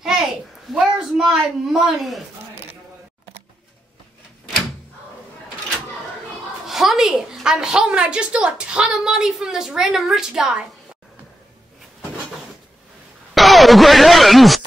Hey, where's my money? Honey, I'm home and I just stole a ton of money from this random rich guy. Oh, great heavens!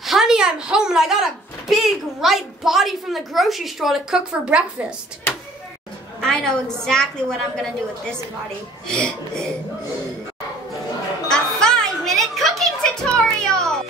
Honey, I'm home and I got a big right body from the grocery store to cook for breakfast. I know exactly what I'm gonna do with this body. a five minute cooking tutorial!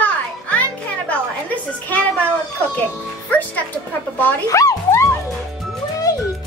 Hi, I'm Cannabella and this is Cannabella Cooking. First step to prep a body. Hey, wait! Wait!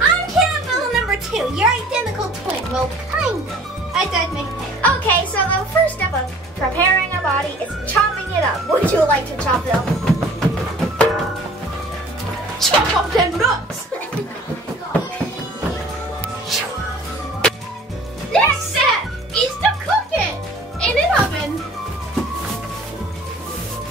I'm Cannabella number two, your identical twin. Well, kind of. I died many. Okay, so the first step of preparing a body is chopping it up. Would you like to chop it up?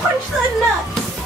Punch the nuts!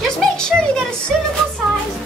Just make sure you get a suitable size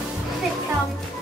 fit um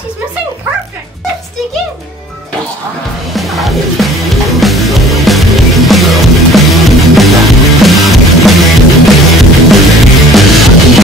she's missing. Perfect. Dig in.